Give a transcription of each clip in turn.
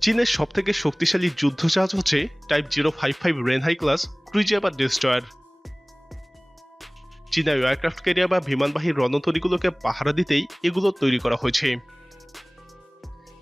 চীনের সবথেকে শক্তিশালী যুদ্ধজাহাজ হচ্ছে type zero five five Renhai class cruiser বা ডেস্ট্রয়ার চীনা এয়ারক্রাফট ক্যারিয়ার বা বিমানবাহী রণতরীগুলোকে পাহারা দিতেই এগুলো তৈরি করা হয়েছে।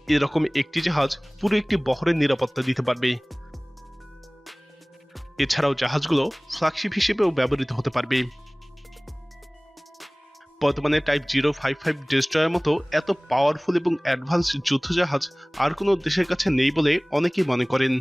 এরকম একটি জাহাজ পুরো একটি বহরের নিরাপত্তা দিতে পারবে। এছাড়াও জাহাজগুলো ফ্ল্যাগশিপ হিসেবেও ব্যবহৃত হতে পারবে। বর্তমানে টাইপ জিরো ফাইভ ফাইভ ডেস্ট্রয়ের মতো এত পাওয়ারফুল এবং অ্যাডভান্স যুদ্ধজাহাজ আর কোনো দেশের কাছে নেই বলে অনেকেই মনে করেন।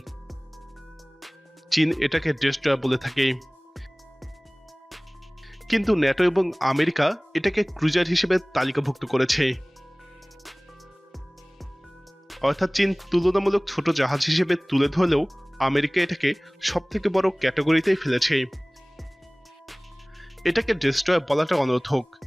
চীন এটাকে ডেস্ট্রয়ার বলে থাকে। কিন্তু ন্যাটো এবং আমেরিকা এটাকে ক্রুজার হিসেবে তালিকাভুক্ত করেছে। অর্থাৎ চীন তুলনামূলক ছোট জাহাজ হিসেবে তুলে ধরলেও আমেরিকা এটাকে সব থেকে বড় ক্যাটাগরিতেই ফেলেছে। এটাকে ডেস্ট্রয় বলাটা অনর্থক।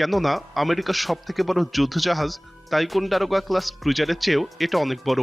কেননা আমেরিকার সব থেকে বড় যুদ্ধজাহাজ তাইকোন্ডারোগা ক্লাস ক্রুজারের চেয়েও এটা অনেক বড়।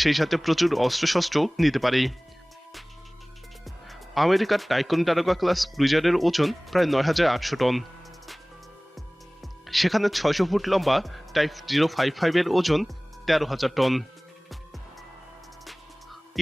সেই সাথে প্রচুর অস্ত্রশস্ত্র নিতে পারে। আমেরিকার টাইকোন্ডারোগা ক্লাস ক্রুজারের ওজন প্রায় নয় হাজার আটশো টন। সেখানে ছয়শো ফুট লম্বা টাইপ জিরো ফাইভ ফাইভের ওজন তেরো হাজার টন।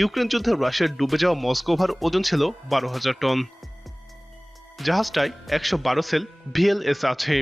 ইউক্রেন যুদ্ধে রাশিয়ার ডুবে যাওয়া মস্কোভার ওজন ছিল বারো হাজার টন। জাহাজটায় একশো বারো সেল ভিএলএস আছে।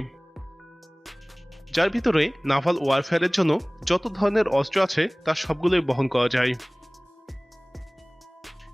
যার ভিতরে নাভাল ওয়ারফেয়ারের জন্য যত ধরনের অস্ত্র আছে তার সবগুলোই বহন করা যায়।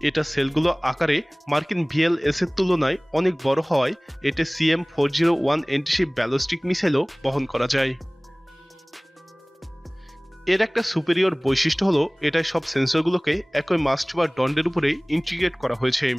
এটা সেলগুলো আকারে মার্কিন ভিএলএস এর তুলনায় অনেক বড় হওয়ায় এতে CM four zero one anti ship ballistic মিসাইলও বহন করা যায়। এর একটা সুপেরিয়র বৈশিষ্ট্য হলো এটাই সব সেন্সরগুলোকে একই মাস্ট বা দণ্ডের উপরে ইন্টিগ্রেট করা হয়েছে।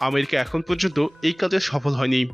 আমেরিকা এখন পর্যন্ত এই কাজে সফল হয়নি।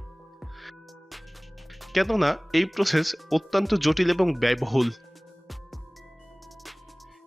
কেননা এই প্রসেস অত্যন্ত জটিল এবং ব্যয়বহুল।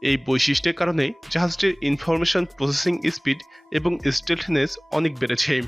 এই বৈশিষ্ট্যের কারণে জাহাজটির ইনফরমেশন প্রসেসিং স্পিড এবং স্টেলথনেস অনেক বেড়েছে।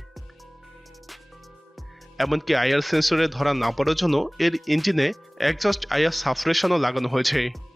এমনকি আইআর সেন্সরে ধরা না পড়ার জন্য এর ইঞ্জিনে একজস্ট আইআর সাফরেশনও লাগানো হয়েছে।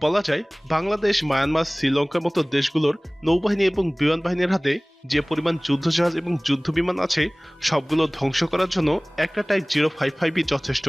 বলা যায়, বাংলাদেশ, মায়ানমার, শ্রীলঙ্কার মতো দেশগুলোর নৌবাহিনী এবং বিমান বাহিনীর হাতে যে পরিমাণ যুদ্ধজাহাজ এবং যুদ্ধ বিমান আছে, সবগুলো ধ্বংস করার জন্য একটা টাইপ জিরো ফাইভ ফাইভই যথেষ্ট।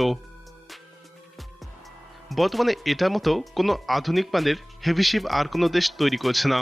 বর্তমানে এটার মতো কোনো আধুনিক মানের হেভিশিপ আর কোনো দেশ তৈরি করছে না।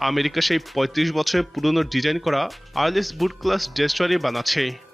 আমেরিকা সেই পঁয়ত্রিশ বছরের পুরনো ডিজাইন করা আর্লেস বুট ক্লাস ডেস্ট্রয়ারই বানাচ্ছে।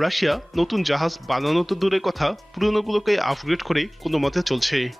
রাশিয়া নতুন জাহাজ বানানো তো দূরের কথা, পুরনোগুলোকে আপগ্রেড করে কোনো মতে চলছে।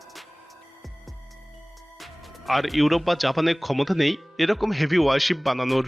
আর ইউরোপ বা জাপানের ক্ষমতা নেই এরকম হেভি ওয়ারশিপ বানানোর।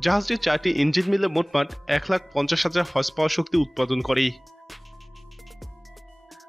জাহাজটি চারটি ইঞ্জিন মিলে মোটমাট এক লাখ পঞ্চাশ হাজার হর্স পাওয়ার শক্তি উৎপাদন করে।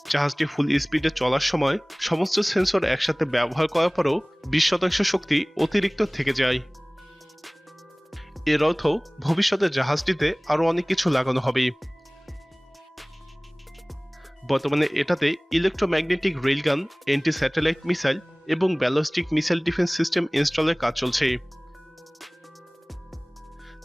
জাহাজটি ফুল স্পিডে চলার সময় সমস্ত সেন্সর একসাথে ব্যবহার করার পরও বিশ শতাংশ শক্তি অতিরিক্ত থেকে যায়। এর অর্থ ভবিষ্যতে জাহাজটিতে আরও অনেক কিছু লাগানো হবে বর্তমানে এটাতে electromagnetic railgun anti satellite missile এবং ব্যালিস্টিক মিসাইল ডিফেন্স সিস্টেম ইনস্টলের কাজ চলছে।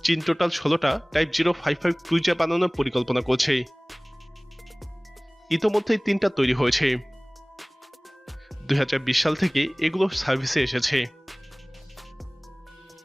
চীন টোটাল ষোলোটা type zero five five cruiser বানানোর পরিকল্পনা করছে। ইতোমধ্যেই তিনটা তৈরি হয়েছে। দুই হাজার বিশ সাল থেকে এগুলো সার্ভিসে এসেছে।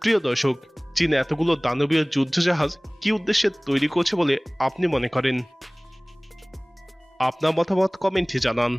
প্রিয় দর্শক চীন এতগুলো দানবীয় যুদ্ধজাহাজ কি উদ্দেশ্যে তৈরি করছে বলে আপনি মনে করেন? আপনার মতামত কমেন্টে জানান।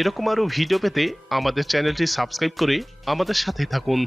এরকম আরও ভিডিও পেতে আমাদের চ্যানেলটি সাবস্ক্রাইব করে আমাদের সাথে থাকুন।